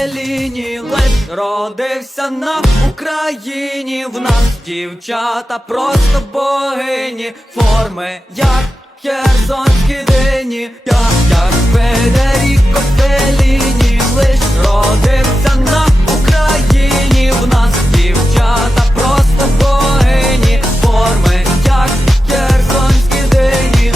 Феліні лиш родився на Україні. В нас дівчата просто богині, форми як херсонські дині, я як Федеріко Феліні лиш родився на Україні. В нас дівчата просто богині, форми як херсонські дині.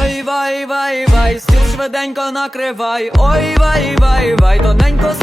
Ой, вай, вай, вай, стіл швиденько накривай. Ой, вай, вай, вай, тоненько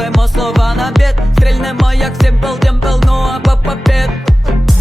поставимо слова на біт. Стрільнемо як Сімпл Дімпл, ну а папапіт.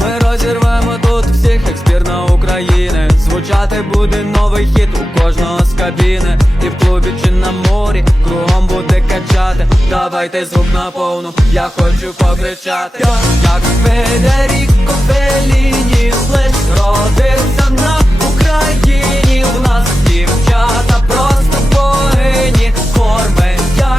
Ми розірвемо тут всіх, як збірна України. Звучати буде новий хіт у кожного з кабіни. І в клубі чи на морі, кругом буде качати. Давайте звук на повну, я хочу покричати. Як Федеріко Феліні, лиш родився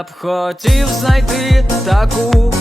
Я б хотів знайти таку,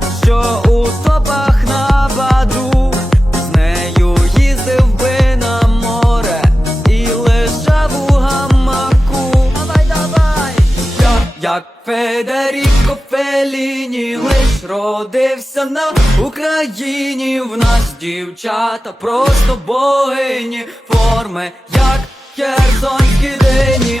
що у топах на баду, з нею їздив би на море і лежав у гамаку. Давай, давай! Я, як Федеріко Феліні, лиш родився на Україні. В нас дівчата просто богині, форми як херсонські дині.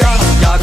Я, як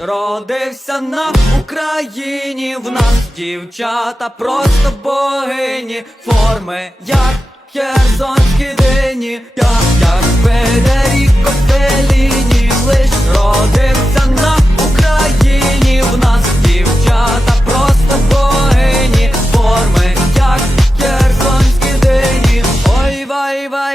родився на Україні. В нас дівчата просто богині, форми як херсонські дині.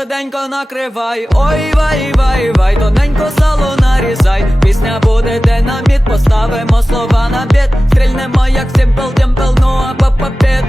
Швиденько накривай. Ой, вай, вай, вай, тоненько сало нарізай. Пісня буде динаміт, поставимо слова на біт. Стрільнемо як Сімпл Дімпл, ну а папапіт.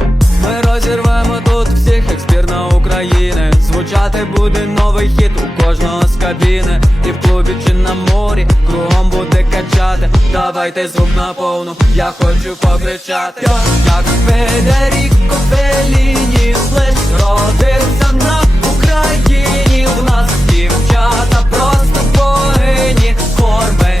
Ми розірвемо тут всіх, як збірна України. Звучати буде новий хіт у кожного з кабіни. І в клубі чи на морі, кругом буде качати. Давайте звук на повну, я хочу покричати. Як Федеріко Феліні, лиш родився на Україні. В нас дівчата просто богині, форми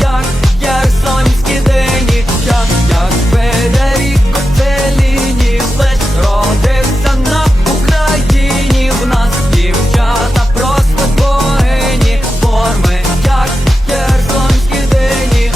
як херсонські дині. Я, як Федеріко Феліні, лиш родився на Україні. В нас дівчата просто богині, форми як херсонські дині.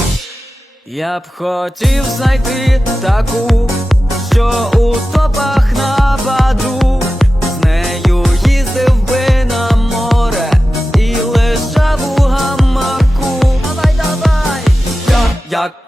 Я б хотів знайти таку, що у топах на баду,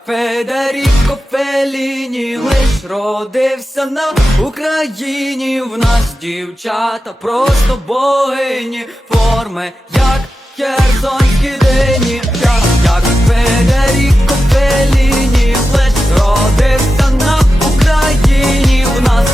Федеріко Феліні, лиш родився на Україні. В нас дівчата просто богині, форми як херсонські дині. як, як Федеріко Феліні, лиш родився на Україні. В нас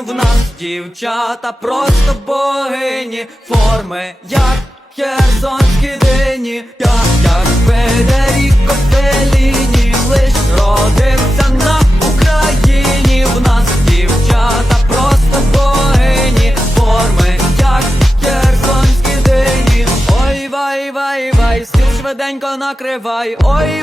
В нас дівчата просто богині, форми як херсонські дині. Я, як Федеріко Феліні лиш родився на Україні. В нас дівчата просто богині, форми як херсонські дині. Ой, вай, вай, вай, стіл швиденько накривай. Ой,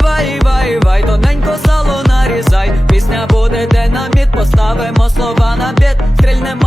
вай, вай, вай, тоненько сало нарізай. Пісня буде динаміт,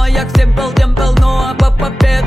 но як симпл демпл, ну а папапет.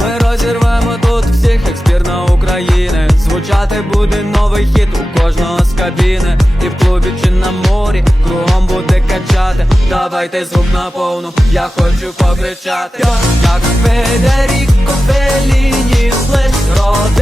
Ми розірвемо тут всіх як збірна України Звучати буде новий хіт у кожного з кабіни. І в клубі чи на морі кругом буде качати. Давайте звук на повну, я хочу покричати Як Федеріко Феліні, слиш рот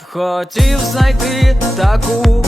б хотів знайти таку,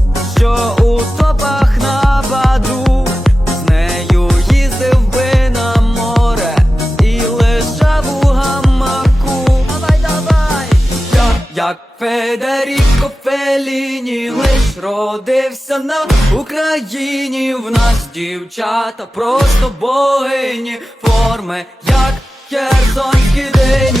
що у топах на баду, з нею їздив би на море і лежав у гамаку. Давай, давай! Я, як Федеріко Феліні, лиш родився на Україні. В нас дівчата просто богині, форми, як херсонські дині.